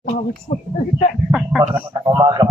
Magandang umaga.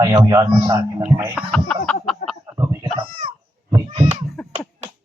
Ayaw yan sa akin ng may. Tumigat ako.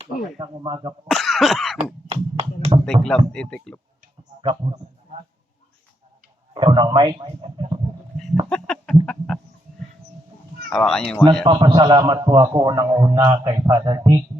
Magandang umaga po. Tiklop, titiklop. Umaga po. Ayaw ng may. Hawakan niyo yung wire. Nagpapasalamat po ako unang-una kay Father Dick.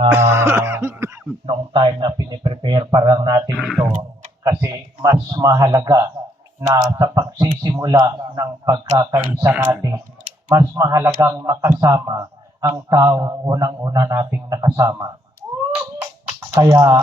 Ah, noong time na piniprepare para natin ito kasi mas mahalaga na sa pagsisimula ng pagkakaisa natin, mas mahalagang makasama ang tao unang-una nating nakasama. Kaya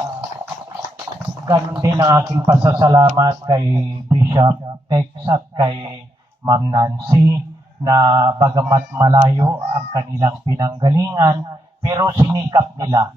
ganun din ang aking pasasalamat kay Bishop Tex at kay Ma'am Nancy na bagamat malayo ang kanilang pinanggalingan, pero sinikap nila.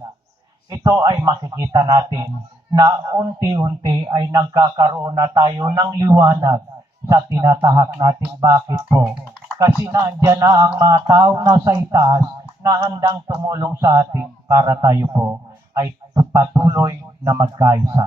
Ito ay makikita natin na unti-unti ay nagkakaroon na tayo ng liwanag sa tinatahak natin. Bakit po? Kasi nandiyan na ang mga tao na sa itaas na handang tumulong sa atin para tayo po ay patuloy na magkaisa.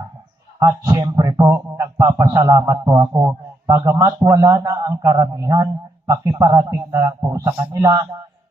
At siyempre po, nagpapasalamat po ako. Bagamat wala na ang karamihan, pakiparating na lang po sa kanila.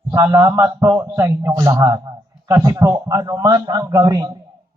Salamat po sa inyong lahat. Kasi po, anuman ang gawin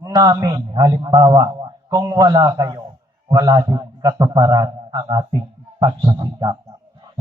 namin, halimbawa, kung wala kayo, wala din katuparan ang ating pagsisikap.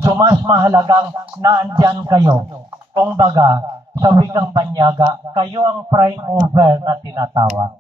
So mas mahalagang naandyan kayo. Kung baga, sa wikang banyaga, kayo ang prime mover na tinatawag.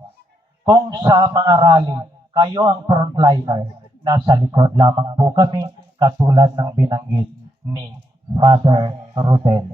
Kung sa mga rally, kayo ang frontliner, nasa likod lamang po kami, katulad ng binanggit ni Father Rodel.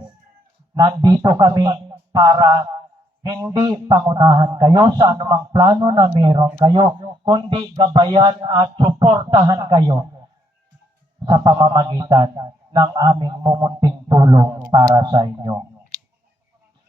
Nandito kami para hindi pangunahan kayo sa anumang plano na meron kayo, kundi gabayan at suportahan kayo sa pamamagitan ng aming mumunting tulong para sa inyo.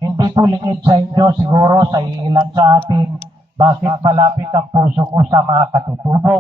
Hindi po lingid sa inyo siguro sa ilan sa atin bakit malapit ang puso ko sa mga katutubo.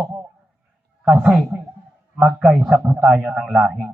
Kasi magkaisa po tayo ng lahi.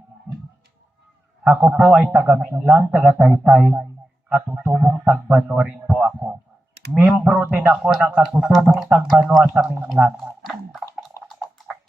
Ako po ay taga Minlan, taga Taytay, katutubong Tagbano rin po ako. Membro din ako ng katutubong Tagbano sa Minlan.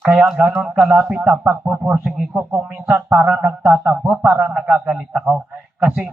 Kaya ganun kalapit ang pagpupursige ko. Kung minsan parang nagtatampo, parang nagagalit ako. Kasi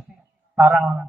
parang,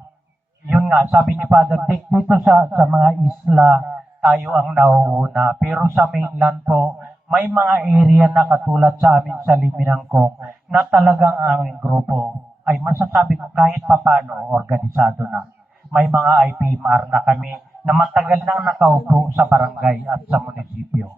yun nga, sabi ni Father Dick, dito sa, sa mga isla, tayo ang nauuna. Pero sa mainland po, may mga area na katulad sa amin sa Liminangkong na talagang ang aming grupo ay masasabi ko kahit papano organisado na. May mga IPMR na kami na matagal nang nakaupo sa barangay at sa munisipyo.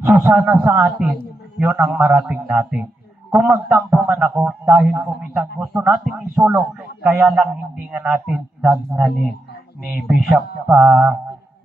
So sana sa atin, yun ang marating natin. Kung magtampo man ako, dahil kumisan gusto natin isulong, kaya lang hindi nga natin, sabi ni, ni Bishop, ah,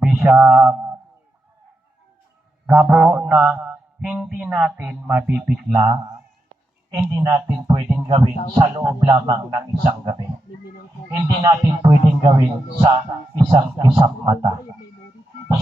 Bishop Gabo na hindi natin mabibigla, hindi natin pwedeng gawin sa loob lamang ng isang gabi. Hindi natin pwedeng gawin sa isang kisap mata.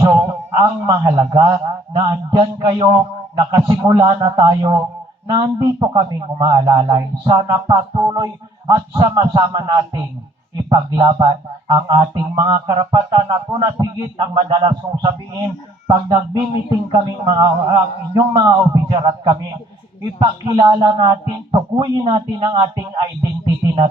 So, ang mahalaga na andyan kayo, nakasimula na tayo, na andito kami umaalalay. Sana patuloy at sama-sama nating ipaglaban ang ating mga karapatan at una higit ang madalas kong sabihin pag nagbi-meeting kaming mga ang inyong mga officer at kami ipakilala natin, tukuyin natin ang ating identity na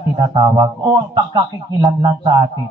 tinatawag o ang pagkakikilanlan sa atin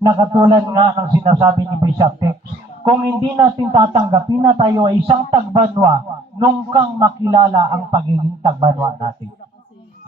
na katulad nga ng sinasabi ni Bishop Tex, kung hindi natin tatanggapin na tayo ay isang tagbanwa, nung kang makilala ang pagiging tagbanwa natin.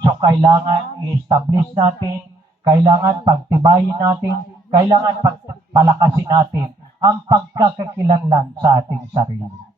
So kailangan i-establish natin, kailangan pagtibayin natin, kailangan pagpalakasin natin ang pagkakakilanlan sa ating sarili.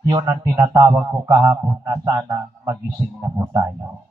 Yun ang tinatawag ko kahapon na sana magising na po tayo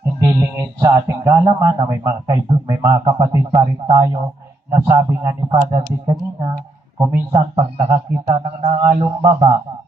hindi lingid sa ating galaman na may mga kaib- may mga kapatid pa rin tayo na sabi nga ni Father Di kanina, kuminsan pag nakakita ng nangalong baba,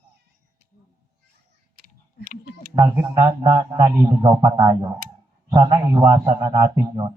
nag, na, na, naliligaw pa tayo. Sana iwasan na natin yon.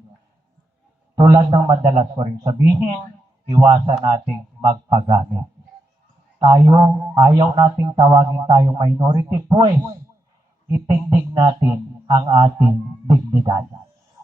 Tulad ng madalas ko rin sabihin, iwasan nating magpagamit. Tayo, ayaw nating tawagin tayong minority, pues itindig natin ang ating dignidad.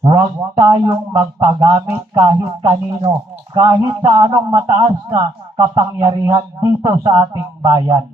Huwag tayong magpagamit kahit kanino, kahit sa anong mataas na kapangyarihan dito sa ating bayan.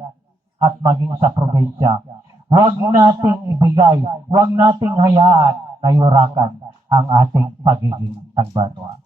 at maging sa probinsya. Huwag nating ibigay, huwag nating hayaan na yurakan ang ating pagiging tagbanwa.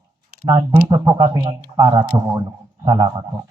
Nandito po kami para tumulong. Salamat po.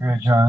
Good, John.